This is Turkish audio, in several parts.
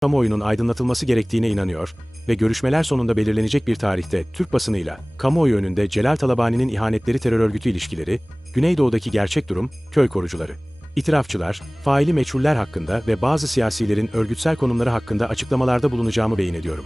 kamuoyunun aydınlatılması gerektiğine inanıyor ve görüşmeler sonunda belirlenecek bir tarihte Türk basınıyla kamuoyu önünde Celal Talabani'nin ihanetleri terör örgütü ilişkileri, Güneydoğu'daki gerçek durum, köy korucuları, itirafçılar, faili meçhuller hakkında ve bazı siyasilerin örgütsel konumları hakkında açıklamalarda bulunacağımı beyin ediyorum.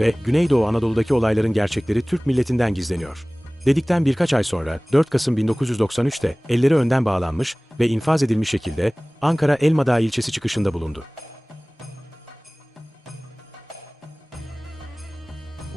Ve Güneydoğu Anadolu'daki olayların gerçekleri Türk milletinden gizleniyor. Dedikten birkaç ay sonra 4 Kasım 1993'te elleri önden bağlanmış ve infaz edilmiş şekilde Ankara Elmadağ ilçesi çıkışında bulundu.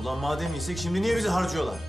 Ulan madem iyiysek şimdi niye bizi harcıyorlar?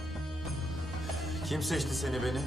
Kim seçti seni beni?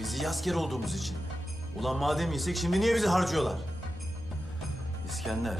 Bizi yasker olduğumuz için mi? Ulan madem iyiysek şimdi niye bizi harcıyorlar? İskender,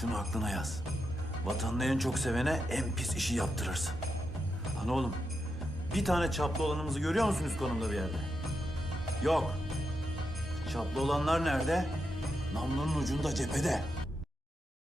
şunu aklına yaz. Vatanını en çok sevene en pis işi yaptırırsın. Lan oğlum, bir tane çaplı olanımızı görüyor musunuz konumda bir yerde? Yok. Çaplı olanlar nerede? Namlunun ucunda cephede.